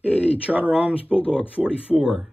Hey, Charter Arms Bulldog 44.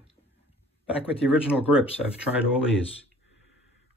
Back with the original grips. I've tried all these.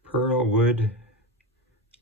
Pearl, wood,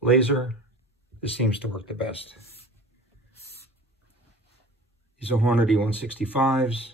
laser. This seems to work the best. These are Hornady 165s.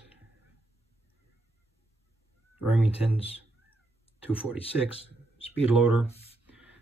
Remingtons 246. Speed loader.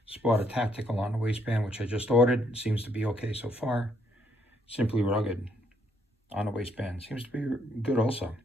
Spartan Tactical on the waistband, which I just ordered. Seems to be okay so far. Simply Rugged on the waistband. Seems to be good also.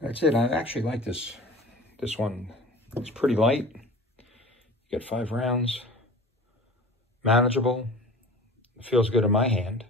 That's it. I actually like this this one. It's pretty light. You get five rounds. Manageable. feels good in my hand.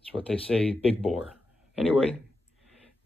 That's what they say, big bore. Anyway,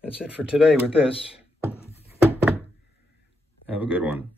that's it for today with this. Have a good one.